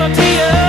never be a